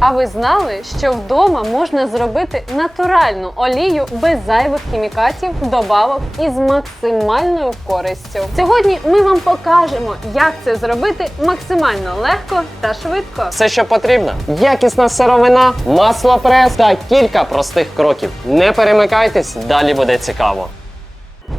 А ви знали, що вдома можна зробити натуральну олію без зайвих хімікатів, добавок і з максимальною користю? Сьогодні ми вам покажемо, як це зробити максимально легко та швидко. Все, що потрібно: якісна сировина, масло прес та кілька простих кроків. Не перемикайтесь, далі буде цікаво.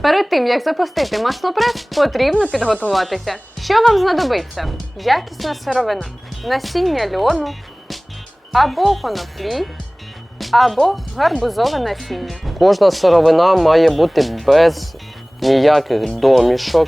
Перед тим як запустити маслопрес, потрібно підготуватися. Що вам знадобиться? Якісна сировина, насіння льону, або коноплі, або гарбузове насіння. Кожна сировина має бути без ніяких домішок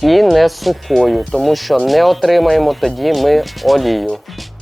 і не сухою, тому що не отримаємо тоді ми олію.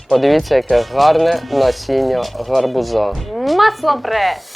Подивіться, яке гарне насіння гарбуза. Маслопрес!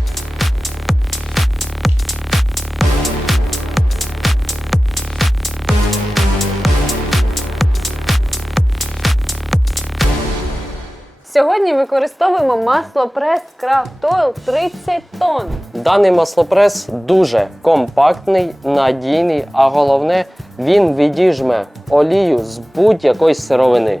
Сьогодні використовуємо масло прес Craft Oil 30 тонн. Даний маслопрес дуже компактний, надійний, а головне, він відіжме олію з будь-якої сировини.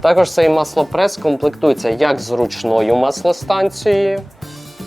Також цей маслопрес комплектується як з ручною маслостанцією,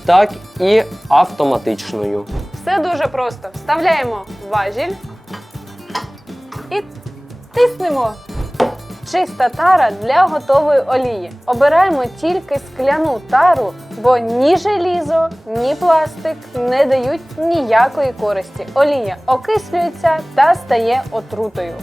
так і автоматичною. Все дуже просто. Вставляємо важіль і тиснемо. Чиста тара для готової олії. Обираємо тільки скляну тару, бо ні желізо, ні пластик не дають ніякої користі. Олія окислюється та стає отрутою.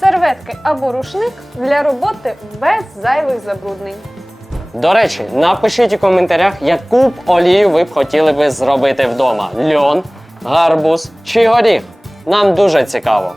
Серветки або рушник для роботи без зайвих забруднень. До речі, напишіть у коментарях, яку б олію ви б хотіли би зробити вдома: льон, гарбуз чи горіх. Нам дуже цікаво.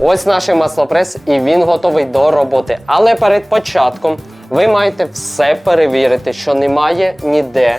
Ось наш маслопрес, і він готовий до роботи. Але перед початком ви маєте все перевірити, що немає ніде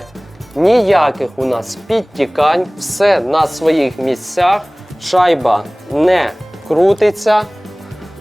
ніяких у нас підтікань, все на своїх місцях, шайба не крутиться.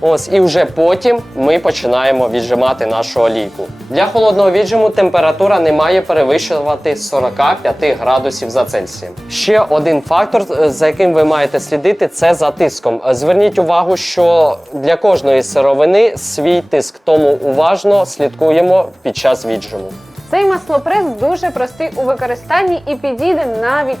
Ось і вже потім ми починаємо віджимати нашу олійку. Для холодного віджиму температура не має перевищувати 45 градусів за Цельсієм. Ще один фактор, е, за яким ви маєте слідити, це за тиском. Е, Зверніть увагу, що для кожної сировини свій тиск, тому уважно слідкуємо під час віджиму. Цей маслопрес дуже простий у використанні і підійде навіть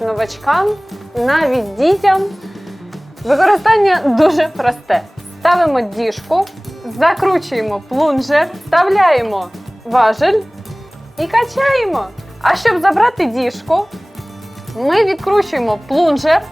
новачкам, навіть дітям. Використання дуже просте. Ставимо діжку, закручуємо плунжер, вставляємо важель і качаємо. А щоб забрати діжку, ми відкручуємо плунжер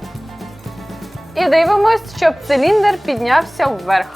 і дивимось, щоб циліндр піднявся вверх.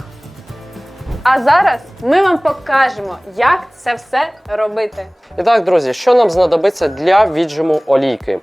А зараз ми вам покажемо, як це все робити. І так, друзі, що нам знадобиться для віджиму олійки?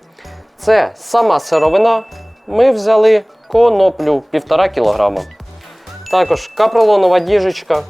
Це сама сировина. Ми взяли коноплю 1,5 кг. Також капролонова діжечка.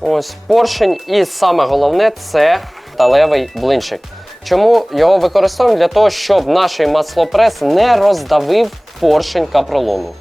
Ось поршень. І саме головне це талевий блинчик. Чому його використовуємо? Для того, щоб наш маслопрес не роздавив поршень капролону.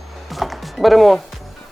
Беремо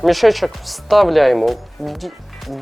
мішечок, вставляємо в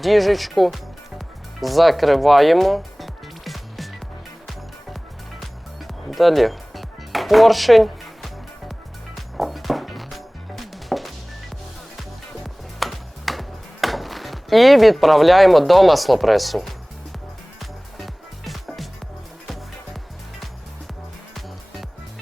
діжечку, закриваємо. Далі поршень. І відправляємо до маслопресу.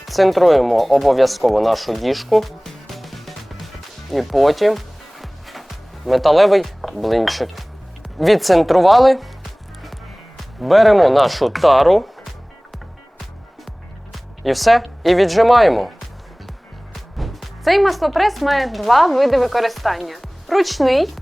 Центруємо обов'язково нашу діжку. І потім металевий блинчик. Відцентрували. Беремо нашу тару. І все. І віджимаємо. Цей маслопрес має два види використання: ручний,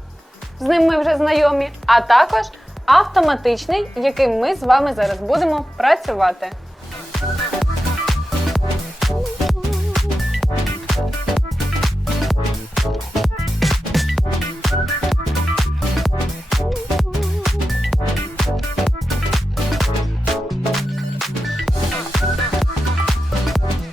з ним ми вже знайомі, а також автоматичний, яким ми з вами зараз будемо працювати.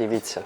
Подивіться.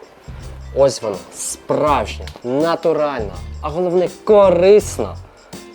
Ось вона, справжня, натуральна, а головне корисна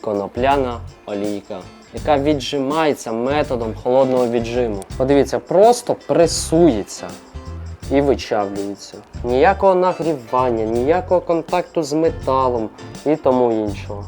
конопляна олійка яка віджимається методом холодного віджиму. Подивіться, просто пресується і вичавлюється. Ніякого нагрівання, ніякого контакту з металом і тому іншого.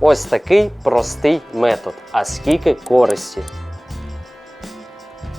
Ось такий простий метод. А скільки користі.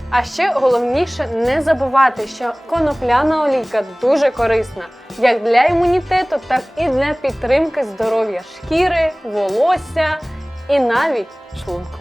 А ще головніше не забувати, що конопляна олійка дуже корисна як для імунітету, так і для підтримки здоров'я шкіри, волосся і навіть шлунку.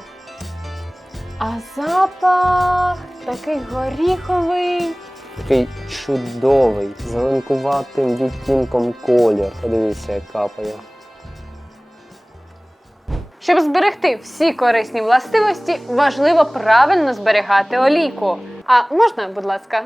А запах такий горіховий. Такий чудовий, зеленкуватим відтінком колір. Подивіться, як капає. Щоб зберегти всі корисні властивості, важливо правильно зберігати олійку. А можна, будь ласка?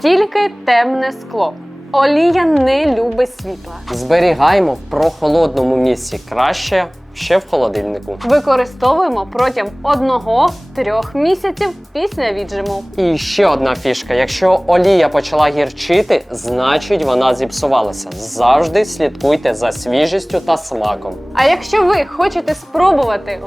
Тільки темне скло. Олія не любить світла. Зберігаємо в прохолодному місці краще ще в холодильнику. Використовуємо протягом 1-3 місяців після віджиму. І ще одна фішка: якщо олія почала гірчити, значить вона зіпсувалася. Завжди слідкуйте за свіжістю та смаком. А якщо ви хочете спробувати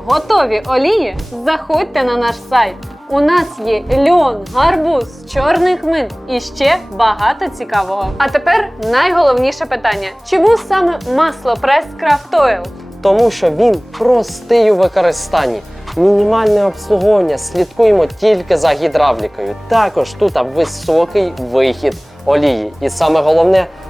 готові олії, заходьте на наш сайт. У нас є льон, гарбуз, чорний хмин і ще багато цікавого. А тепер найголовніше питання: чому саме масло прес Craft Oil? Тому що він простий у використанні. Мінімальне обслуговування слідкуємо тільки за гідравлікою. Також тут високий вихід олії. І саме головне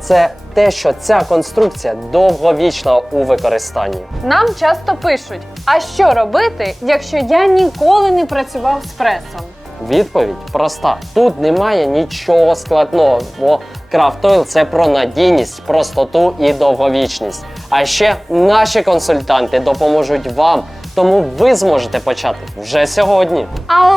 це те, що ця конструкція довговічна у використанні. Нам часто пишуть: а що робити, якщо я ніколи не працював з пресом? Відповідь проста: тут немає нічого складного, бо Craft Oil – це про надійність, простоту і довговічність. А ще наші консультанти допоможуть вам, тому ви зможете почати вже сьогодні. А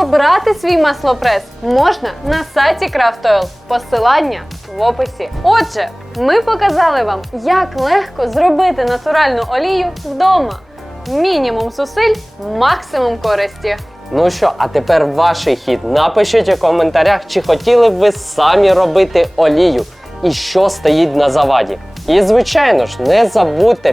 обрати свій маслопрес можна на сайті Craft Oil. Посилання в описі. Отже, ми показали вам, як легко зробити натуральну олію вдома. Мінімум зусиль, максимум користі. Ну що, а тепер ваш хід. Напишіть у коментарях, чи хотіли б ви самі робити олію і що стоїть на заваді. І звичайно ж, не забудьте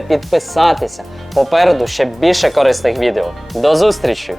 підписатися. Попереду ще більше корисних відео. До зустрічі!